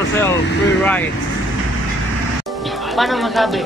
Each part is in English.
Carousel Free Rides. Paano masabi?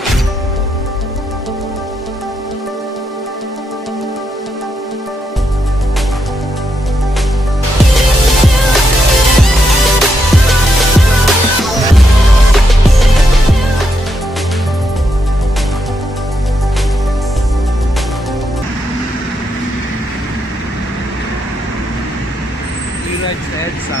Neeraj sa EDSA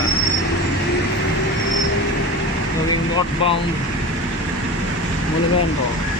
going northbound. Monumento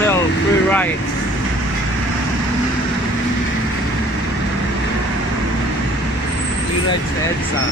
carousel free rides Neeraj sa EDSA.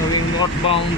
Going northbound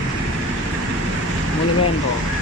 Monumento